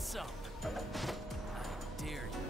some. I dare you.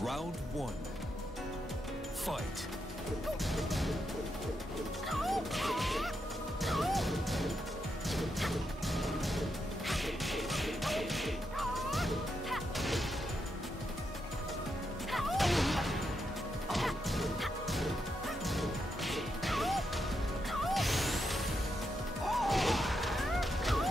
Round one. Fight.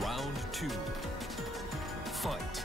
Round two. Fight.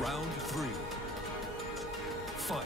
Round three. Fight.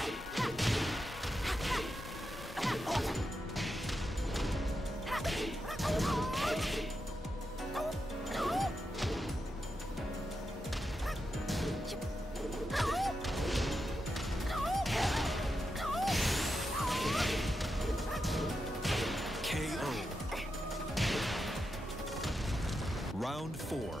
Round four.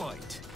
Fight.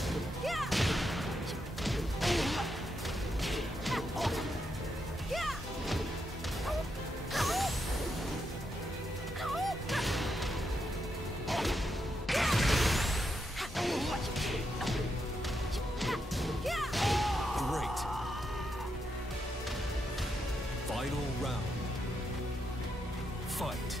fight.